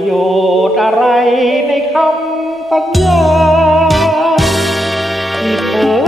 ประโยชน์อะไรในคำสัญญาที่เธอ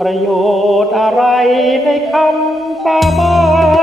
ประโยชน์อะไรในคำสาบาน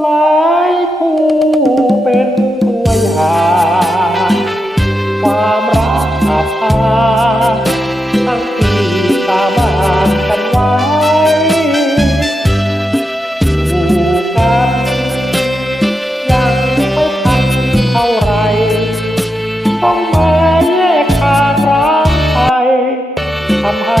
ทำให้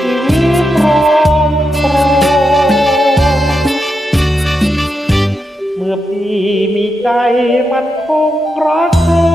ชีวิตร้อนรนเมื่อพี่มีใจมันคงรักเธอ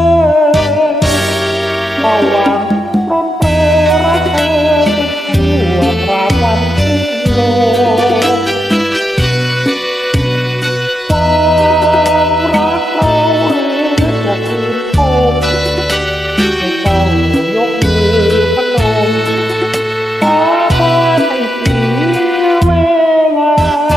เมื่อวาง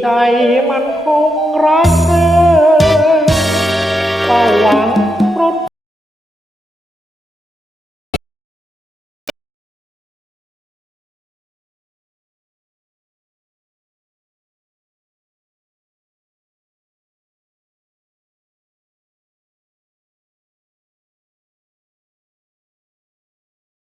ใจมันคงรักเธอเฝ้าหวัง